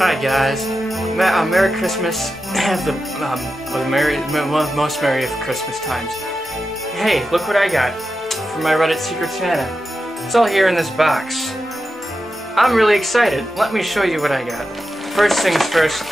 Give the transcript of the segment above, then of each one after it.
Hi guys, uh, Merry Christmas, have the, um, the merry, most merry of Christmas times. Hey, look what I got from my Reddit Secret Santa. It's all here in this box. I'm really excited. Let me show you what I got. First things first,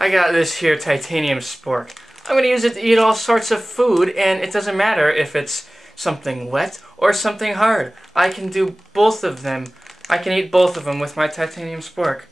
I got this here titanium spork. I'm going to use it to eat all sorts of food, and it doesn't matter if it's something wet or something hard. I can do both of them. I can eat both of them with my titanium spork.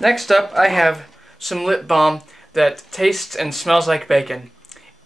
Next up, I have some lip balm that tastes and smells like bacon.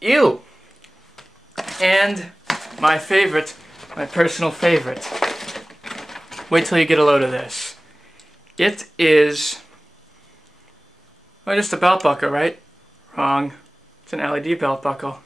Ew! And my favorite, my personal favorite. Wait till you get a load of this. It is... Oh, just a belt buckle, right? Wrong. It's an LED belt buckle.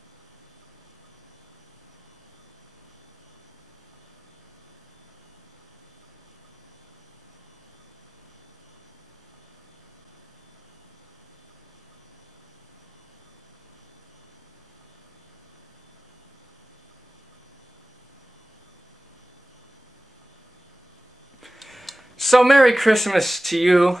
So Merry Christmas to you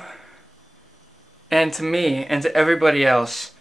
and to me and to everybody else.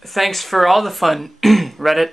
Thanks for all the fun, Reddit,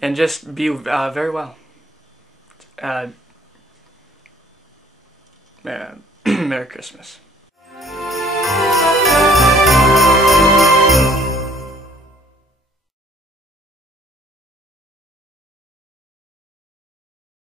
and just be uh, very well. Uh, Merry Christmas.